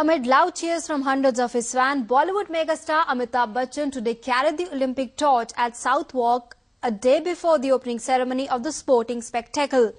Amid loud cheers from hundreds of his fans, Bollywood megastar Amitabh Bachchan today carried the Olympic torch at Southwark a day before the opening ceremony of the sporting spectacle.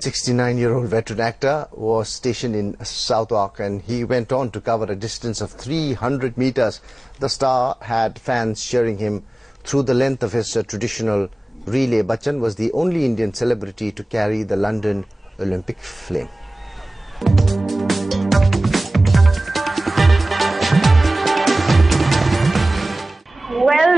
69-year-old veteran actor was stationed in Southwark and he went on to cover a distance of 300 meters. The star had fans cheering him through the length of his uh, traditional relay. Bachchan was the only Indian celebrity to carry the London Olympic flame.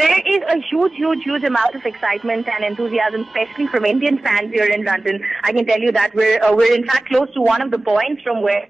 There is a huge, huge, huge amount of excitement and enthusiasm, especially from Indian fans here in London. I can tell you that we're uh, we're in fact close to one of the points from where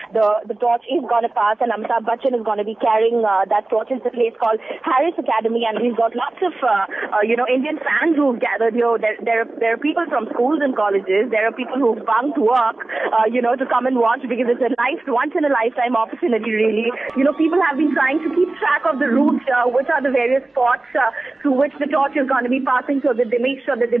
the the torch is going to pass, and Amitabh Bachchan is going to be carrying uh, that torch. It's a place called Harris Academy, and we've got lots of uh, uh, you know Indian fans who've gathered here. There there are, there are people from schools and colleges. There are people who've bunked work, uh, you know, to come and watch because it's a life once in a lifetime opportunity. Really, you know, people have been trying to keep track of the routes, uh, which are the various spots uh, through which the torch is going to be passing, so that they make sure that they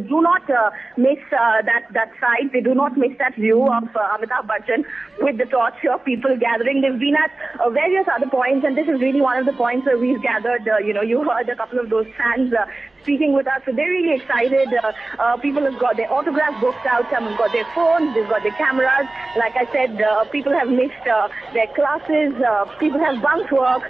do not uh, miss uh, that that sight. They do not miss that view of uh, Amitabh Bachchan with the torch here, people gathering. They've been at uh, various other points, and this is really one of the points where we've gathered. Uh, you know, you heard a couple of those fans uh, speaking with us, so they're really excited. Uh, uh, people have got their autograph books out, some have got their phones, they've got their cameras. Like I said, uh, people have missed their classes, people have bunked work,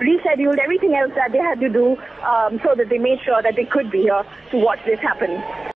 rescheduled everything else that they had to do um, so that they made sure that they could be here to watch this happen.